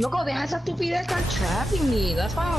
Loco, deja esa estupidez estar trapping me. That's why